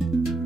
you